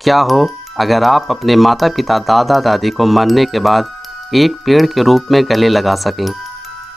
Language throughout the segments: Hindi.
क्या हो? अगर आप अपने माता पिता दादा दादी को मरने के बाद एक पेड़ के रूप में गले लगा सकें,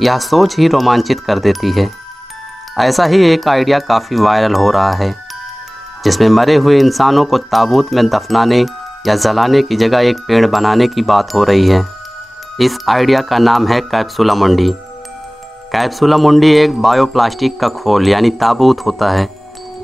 यह सोच ही रोमांचित कर देती है। ऐसा ही एक आइडिया काफ़ी वायरल हो रहा है, जिसमें मरे हुए इंसानों को ताबूत में दफनाने या जलाने की जगह एक पेड़ बनाने की बात हो रही है। इस आइडिया का नाम है कैप्सूला मंडी। कैप्सूला मुंडी एक बायोप्लास्टिक का खोल, यानी ताबूत होता है।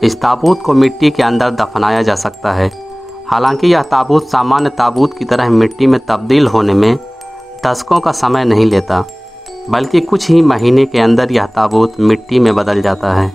इस ताबूत को मिट्टी के अंदर दफनाया जा सकता है। हालाँकि यह ताबूत सामान्य ताबूत की तरह मिट्टी में तब्दील होने में दशकों का समय नहीं लेता, बल्कि कुछ ही महीने के अंदर यह ताबूत मिट्टी में बदल जाता है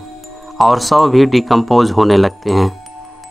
और सौ भी डिकम्पोज होने लगते हैं।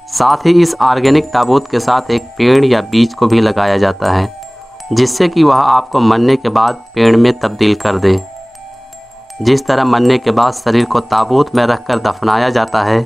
साथ ही इस ऑर्गेनिक ताबूत के साथ एक पेड़ या बीज को भी लगाया जाता है, जिससे कि वह आपको मरने के बाद पेड़ में तब्दील कर दे। जिस तरह मरने के बाद शरीर को ताबूत में रखकर दफनाया जाता है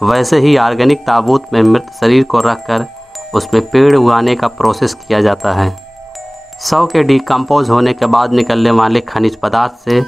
वैसे ही ऑर्गेनिक ताबूत में मृत शरीर को रखकर उसमें पेड़ उगाने का प्रोसेस किया जाता है। सौ के डिकम्पोज होने के बाद निकलने वाले खनिज पदार्थ से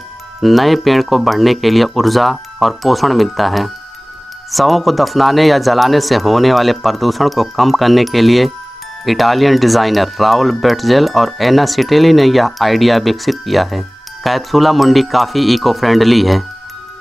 नए पेड़ को बढ़ने के लिए ऊर्जा और पोषण मिलता है। शवों को दफनाने या जलाने से होने वाले प्रदूषण को कम करने के लिए इटालियन डिज़ाइनर राउल बेटजेल और एना सिटेली ने यह आइडिया विकसित किया है। कैप्सूला मुंडी काफ़ी इको फ्रेंडली है।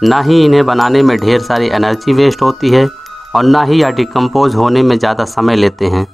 ना ही इन्हें बनाने में ढेर सारी एनर्जी वेस्ट होती है और ना ही यह डिकम्पोज होने में ज़्यादा समय लेते हैं।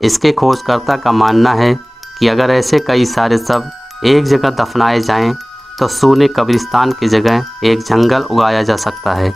इसके खोजकर्ता का मानना है कि अगर ऐसे कई सारे सब एक जगह दफनाए जाएँ तो सूने कब्रिस्तान की जगह एक जंगल उगाया जा सकता है।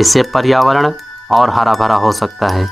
इससे पर्यावरण और हरा भरा हो सकता है।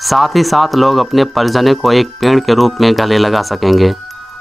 साथ ही साथ लोग अपने परिजनों को एक पेड़ के रूप में गले लगा सकेंगे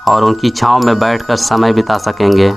और उनकी छाँव में बैठकर समय बिता सकेंगे।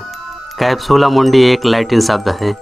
कैप्सूला मुंडी एक लैटिन शब्द है।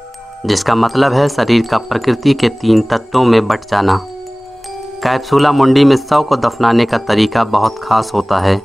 जिसका मतलब है शरीर का प्रकृति के तीन तत्वों में बट जाना। कैप्सूला मुंडी में शव को दफनाने का तरीका बहुत खास होता है।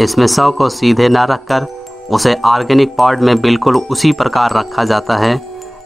इसमें शव को सीधे ना रखकर उसे ऑर्गेनिक पॉड में बिल्कुल उसी प्रकार रखा जाता है,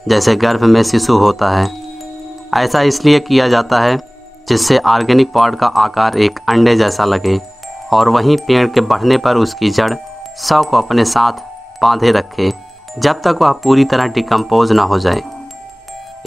जैसे गर्भ में शिशु होता है। ऐसा इसलिए किया जाता है, जिससे ऑर्गेनिक पॉड का आकार एक अंडे जैसा लगे, और वहीं पेड़ के बढ़ने पर उसकी जड़ शव को अपने साथ बांधे रखे। जब तक वह पूरी तरह डिकम्पोज ना हो जाए।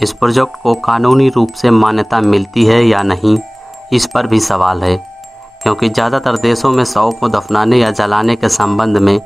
इस प्रोजेक्ट को कानूनी रूप से मान्यता मिलती है या नहीं, इस पर भी सवाल है, क्योंकि ज़्यादातर देशों में शव को दफनाने या जलाने के संबंध में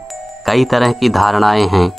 कई तरह की धारणाएँ हैं।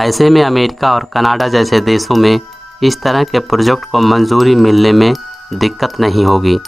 ऐसे में अमेरिका और कनाडा जैसे देशों में इस तरह के प्रोजेक्ट को मंजूरी मिलने में दिक्कत नहीं होगी,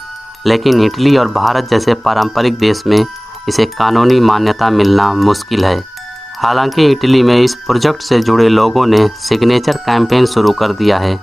लेकिन इटली और भारत जैसे पारंपरिक देश में इसे कानूनी मान्यता मिलना मुश्किल है। हालाँकि इटली में इस प्रोजेक्ट से जुड़े लोगों ने सिग्नेचर कैंपेन शुरू कर दिया है।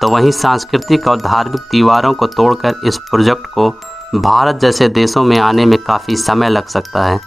तो वहीं सांस्कृतिक और धार्मिक दीवारों को तोड़कर इस प्रोजेक्ट को भारत जैसे देशों में आने में काफ़ी समय लग सकता है।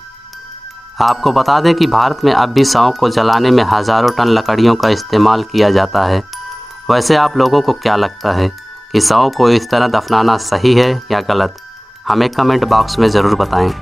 आपको बता दें कि भारत में अब भी शवों को जलाने में हज़ारों टन लकड़ियों का इस्तेमाल किया जाता है। वैसे आप लोगों को क्या लगता है कि शवों को इस तरह दफनाना सही है या गलत? हमें कमेंट बॉक्स में ज़रूर बताएँ।